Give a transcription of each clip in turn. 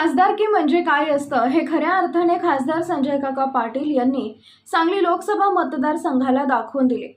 खासदारकी म्हणजे काय असतं हे खऱ्या अर्थाने खासदार संजय काका पाटील यांनी सांगली लोकसभा मतदारसंघाला दाखवून दिले.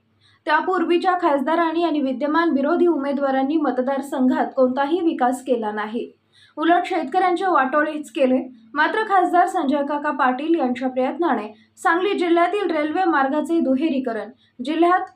त्यापूर्वीच्या खासदारांनी आणि विद्यमान विरोधी उमेदवारांनी मतदारसंघात कोणताही विकास केला नाही. उलट शेतकऱ्यांचे वाटोळेच केले. मात्र खासदार संजय काका पाटील यांच्या प्रयत्नाने सांगली जिल्ह्यातील रेल्वे मार्गाचे दुहेरीकरण जिल्ह्यात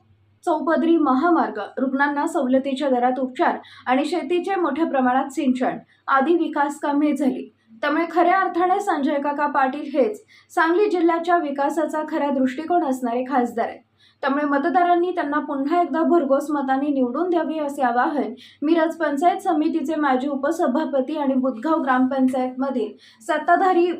चौपदरी महामार्ग रुग्णांना सवलतीच्या दरात उपचार आणि शेतीचे मोठ्या प्रमाणात सिंचन आदी विकास कामे झाली. त्यामुळे खऱ्या अर्थाने संजय काका पाटील हेच सांगली जिल्ह्याच्या विकासाचा खरा दृष्टिकोन असणारे खासदार आहेत. त्यामुळे मतदारांनी त्यांना पुन्हा एकदा भरघोस मताने निवडून द्यावे असे आवाहन मिरज पंचायत समितीचे माजी उपसभापती आणि बुदगाव ग्रामपंचायतमधील सत्ताधारी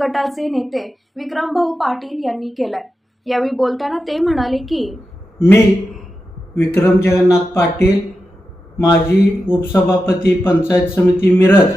गटाचे नेते विक्रमभाऊ पाटील यांनी केलाय. यावेळी बोलताना ते म्हणाले की मी विक्रम जगन्नाथ पाटील माजी उपसभापती पंचायत समिती मिरज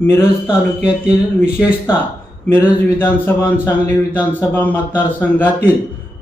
मिरज तालुक्यातील विशेषतः मिरज विधानसभा आणि सांगली विधानसभा मतदारसंघातील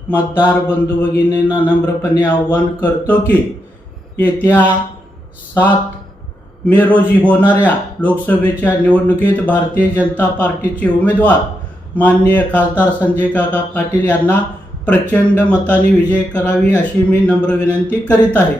मतदार बंधू भगिनींना नम्रपणे आव्हान करतो की येत्या सात मे रोजी होणाऱ्या लोकसभेच्या निवडणुकीत भारतीय जनता पार्टीचे उमेदवार माननीय खासदार संजय काका पाटील यांना प्रचंड मताने विजय करावी अशी मी नम्र विनंती करीत आहे.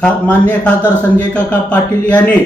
खा मान्य खासदार संजय काका पाटील यांनी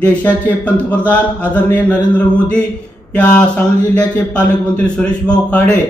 देशाचे पंतप्रधान आदरणीय नरेंद्र मोदी या सांगली जिल्ह्याचे पालकमंत्री सुरेशभाऊ खाडे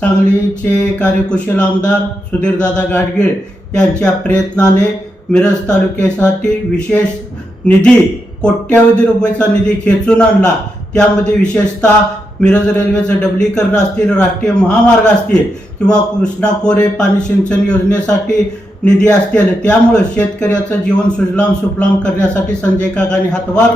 सांगलीचे कार्यकुशल आमदार सुधीरदादा गाडगीळ यांच्या प्रयत्नाने मिरज तालुक्यासाठी विशेष निधी कोट्यावधी रुपयाचा निधी खेचून आणला. त्यामध्ये विशेषतः मिरज रेल्वेचं डबलीकरण असतील राष्ट्रीय महामार्ग असतील किंवा कृष्णा खोरे पाणी सिंचन योजनेसाठी निधी असतील त्यामुळं शेतकऱ्याचं जीवन सुजलाम सुफलाम करण्यासाठी संजय काकांनी हातभार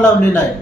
लावलेला आहे.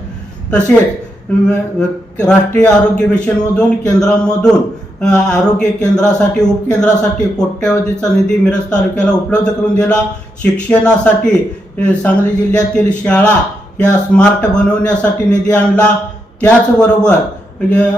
तसेच राष्ट्रीय आरोग्य मिशनमधून केंद्रामधून आरोग्य केंद्रासाठी उपकेंद्रासाठी कोट्यावधीचा निधी मिरज तालुक्याला उपलब्ध करून दिला. शिक्षणासाठी सांगली जिल्ह्यातील शाळा या स्मार्ट बनवण्यासाठी निधी आणला. त्याचबरोबर म्हणजे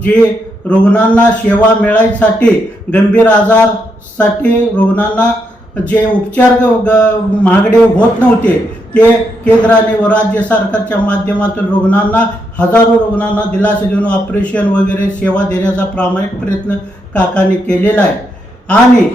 जे रुग्णांना सेवा मिळायसाठी गंभीर आजारसाठी रुग्णांना जे उपचार ग- महागडे होत नव्हते ते केंद्राने व राज्य सरकारच्या माध्यमातून रुग्णांना हजारो रुग्णांना दिलासा देऊन ऑपरेशन वगैरे सेवा देण्याचा प्रामाणिक प्रयत्न काकांनी केलेला आहे. आणि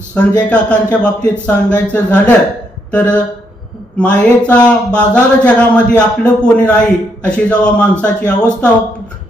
संजय काकांच्या बाबतीत सांगायचं झालं तर मायेचा बाजार जगामध्ये आपलं कोणी नाही अशी जेव्हा माणसाची अवस्था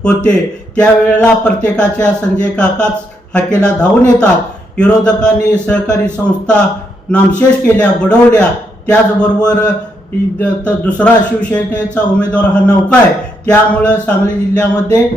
होते त्यावेळेला प्रत्येकाच्या संजय काकाच हाकेला धावून येतात. विरोधकांनी सहकारी संस्था नामशेष केल्या बुडवल्या. त्याचबरोबर इ- द- दुसरा शिवसेनेचा उमेदवार हा नौका आहे. त्यामुळं सांगली जिल्ह्यामध्ये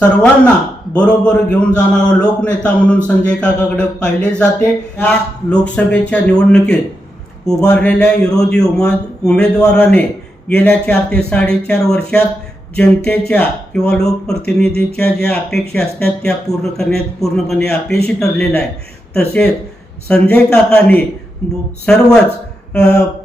सर्वांना बरोबर घेऊन जाणारा लोकनेता म्हणून संजय काकाकडे पाहिले जाते. या लोकसभेच्या निवडणुकीत उभारलेल्या विरोधी उमा उमेदवाराने गेल्या चार ते साडेचार वर्षात जनतेच्या किंवा लोकप्रतिनिधीच्या ज्या अपेक्षा असतात त्या पूर्ण करण्यात पूर्णपणे अपयशी ठरलेलं आहे. तसेच संजय काकाने सर्वच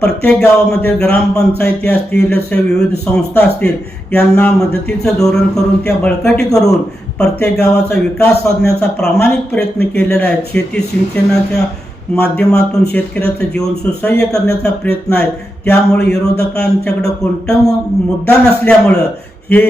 प्रत्येक गावामध्ये ग्रामपंचायती असतील असे विविध संस्था असतील यांना मदतीचं धोरण करून त्या बळकटी करून प्रत्येक गावाचा विकास साधण्याचा प्रामाणिक प्रयत्न केलेला आहे. शेती सिंचनाच्या माध्यमातून शेतकऱ्याचं जीवन सुसह्य करण्याचा प्रयत्न आहे त्यामुळे विरोधकांच्याकडं कोणता मुद्दा नसल्यामुळं हे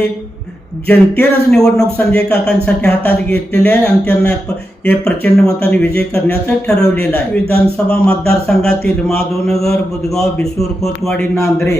जनतेनंच निवडणूक संजय काकांसाठी हातात घेतलेले आहे आणि त्यांना प- हे प्रचंड मताने विजय करण्याचं ठरवलेलं आहे. विधानसभा मतदारसंघातील माधवनगर बुधगाव बिसूर कोतवाडी नांद्रे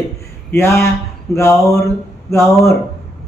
या गावावर गावावर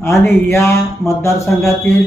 आणि या मतदारसंघातील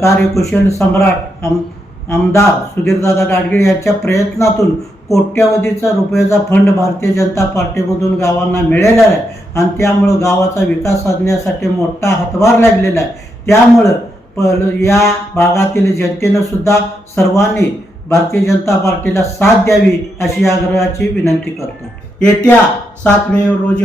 कार्यकुशल सम्राट आम आमदार सुधीरदादा गाडगीळ यांच्या प्रयत्नातून कोट्यावधीचा रुपयाचा फंड भारतीय जनता पार्टीमधून गावांना मिळालेला आहे. आणि त्यामुळं गावाचा विकास साधण्यासाठी मोठा हातभार लागलेला आहे. त्यामुळं प या भागातील जनतेनं सुद्धा सर्वांनी भारतीय जनता पार्टीला साथ द्यावी अशी आग्रहाची विनंती करतो. येत्या सात मे रोजी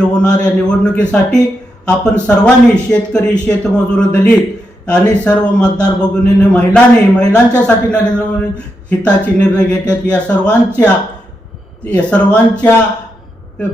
होणाऱ्या निवडणुकीसाठी आपण सर्वांनी शेतकरी शेतमजूर दलित आणि सर्व मतदार भगिनीने महिलांनी महिलांच्यासाठी नरेंद्र मोदी हिताचे निर्णय घेतात. या सर्वांच्या या सर्वांच्या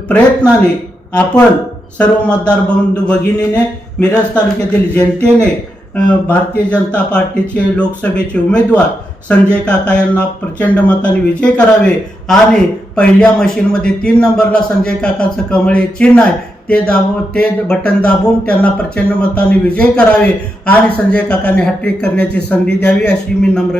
प्रयत्नाने आपण सर्व मतदार बंधू भगिनीने मिरज तालुक्यातील जनतेने भारतीय जनता पार्टीचे लोकसभेचे उमेदवार संजय काका यांना प्रचंड मताने विजय करावे आणि पहिल्या मशीनमध्ये तीन नंबरला संजय काकाचं कमळे चिन्ह आहे. ते दाबून ते बटन दाबून त्यांना प्रचंड मताने विजय करावे आणि संजय काकांनी हॅट्रिक करण्याची संधी द्यावी अशी मी नम्र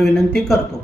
विनंती करतो.